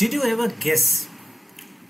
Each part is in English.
Did you ever guess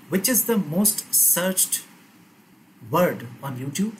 which is the most searched word on YouTube?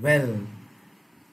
Well,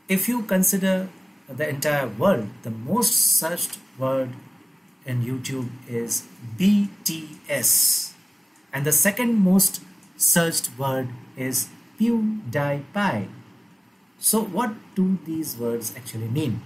if you consider the entire world, the most searched word in YouTube is BTS. And the second most searched word is PewDiePie. So what do these words actually mean?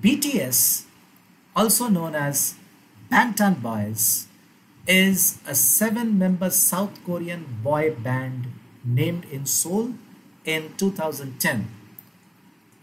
BTS, also known as Bangtan Boys, is a seven-member South Korean boy band named in Seoul in 2010.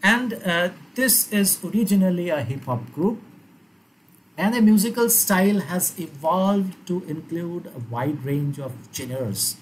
And uh, this is originally a hip-hop group and the musical style has evolved to include a wide range of genres.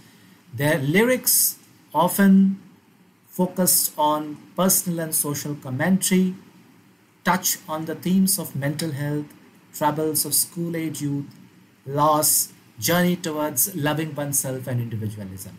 Their lyrics often focused on personal and social commentary, touch on the themes of mental health, troubles of school-age youth, loss, journey towards loving oneself and individualism.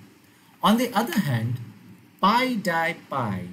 On the other hand, Pi Dai Pi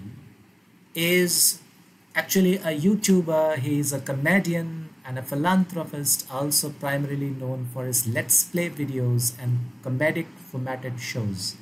is actually a YouTuber, he is a comedian and a philanthropist also primarily known for his Let's Play videos and comedic formatted shows.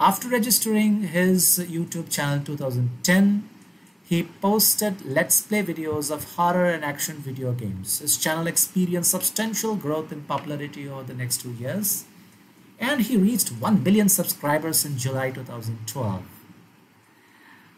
After registering his YouTube channel 2010, he posted Let's Play videos of horror and action video games. His channel experienced substantial growth in popularity over the next two years, and he reached 1 billion subscribers in July 2012.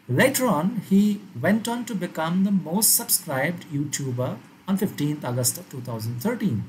Later on, he went on to become the most subscribed YouTuber on 15th August of 2013.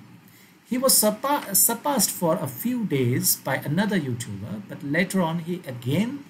He was surpa surpassed for a few days by another YouTuber, but later on he again,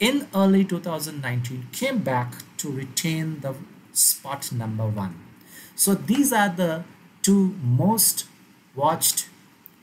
in early 2019, came back to retain the spot number one. So these are the two most watched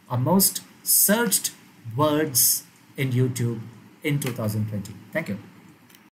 or most searched words in YouTube in 2020. Thank you.